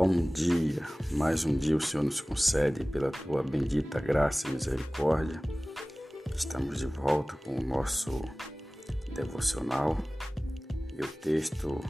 Bom dia, mais um dia o Senhor nos concede pela tua bendita graça e misericórdia. Estamos de volta com o nosso devocional e o texto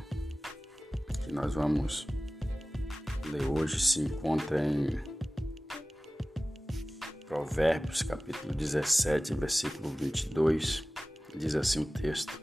que nós vamos ler hoje se encontra em Provérbios, capítulo 17, versículo 22. Diz assim o texto: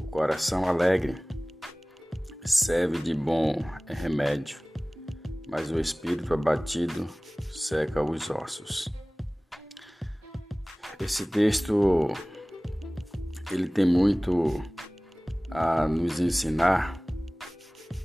O coração alegre serve de bom remédio, mas o espírito abatido seca os ossos. Esse texto ele tem muito a nos ensinar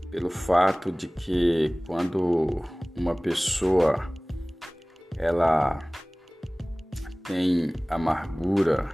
pelo fato de que quando uma pessoa ela tem amargura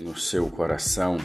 no seu coração,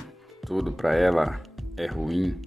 tudo para ela é ruim,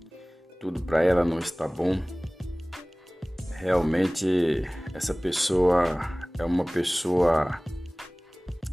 tudo para ela não está bom, realmente essa pessoa é uma pessoa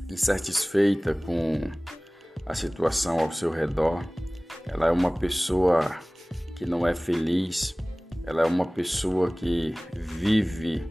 insatisfeita com a situação ao seu redor, ela é uma pessoa que não é feliz, ela é uma pessoa que vive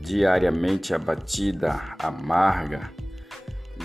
diariamente abatida, amarga,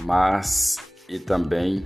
mas e também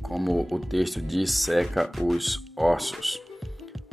como o texto diz, seca os ossos.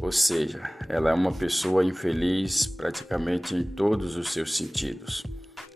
Ou seja, ela é uma pessoa infeliz praticamente em todos os seus sentidos,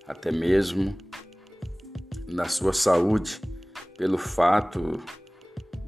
até mesmo na sua saúde, pelo fato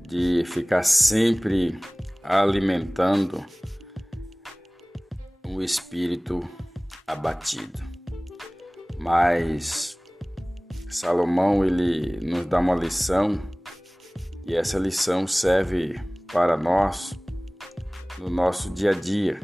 de ficar sempre alimentando um espírito abatido. Mas Salomão ele nos dá uma lição e essa lição serve para nós no nosso dia a dia,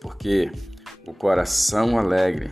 porque o coração alegre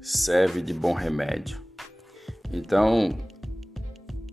serve de bom remédio. Então,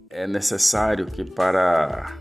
é necessário que para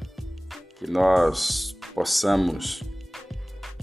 que nós possamos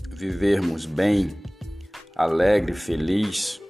vivermos bem, alegre, feliz,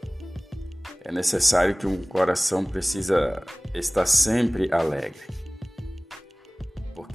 é necessário que um coração precisa estar sempre alegre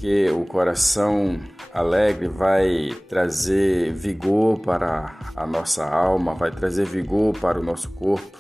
porque o coração alegre vai trazer vigor para a nossa alma, vai trazer vigor para o nosso corpo,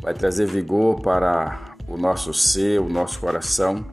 vai trazer vigor para o nosso ser, o nosso coração.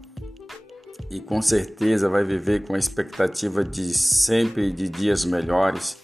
E com certeza vai viver com a expectativa de sempre de dias melhores,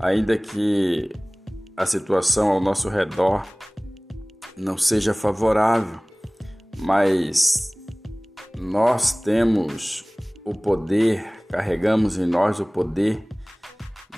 ainda que a situação ao nosso redor não seja favorável, mas nós temos o poder, carregamos em nós o poder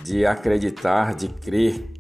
de acreditar, de crer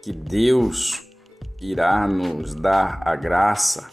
que Deus irá nos dar a graça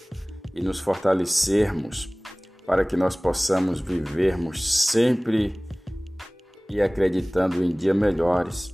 e nos fortalecermos para que nós possamos vivermos sempre e acreditando em dias melhores.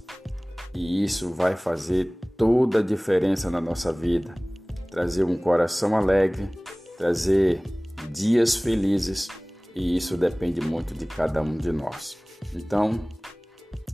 E isso vai fazer toda a diferença na nossa vida. Trazer um coração alegre, trazer dias felizes e isso depende muito de cada um de nós. Então,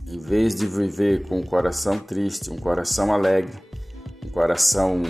em vez de viver com um coração triste, um coração alegre, um coração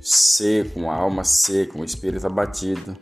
seco, uma alma seca, um espírito abatido,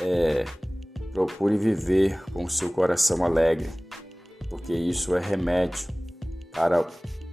é, procure viver com o seu coração alegre, porque isso é remédio para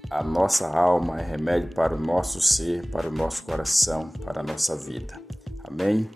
a nossa alma, é remédio para o nosso ser, para o nosso coração, para a nossa vida. Amém?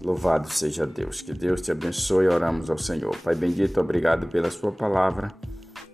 Louvado seja Deus. Que Deus te abençoe. Oramos ao Senhor. Pai bendito, obrigado pela Sua palavra,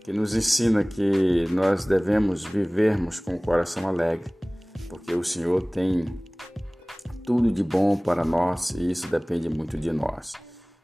que nos ensina que nós devemos vivermos com o coração alegre, porque o Senhor tem tudo de bom para nós e isso depende muito de nós.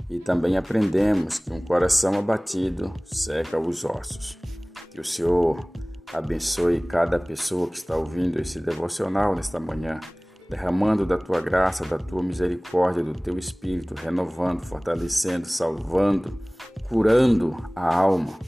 E também aprendemos que um coração abatido seca os ossos. Que o Senhor abençoe cada pessoa que está ouvindo esse devocional nesta manhã derramando da tua graça, da tua misericórdia, do teu espírito, renovando, fortalecendo, salvando, curando a alma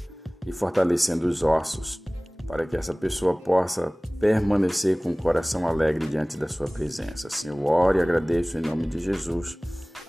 e fortalecendo os ossos, para que essa pessoa possa permanecer com o coração alegre diante da sua presença. Assim eu oro e agradeço em nome de Jesus.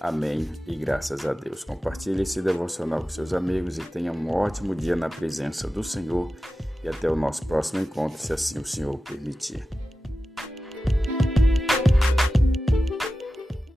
Amém e graças a Deus. Compartilhe esse devocional com seus amigos e tenha um ótimo dia na presença do Senhor e até o nosso próximo encontro, se assim o Senhor permitir.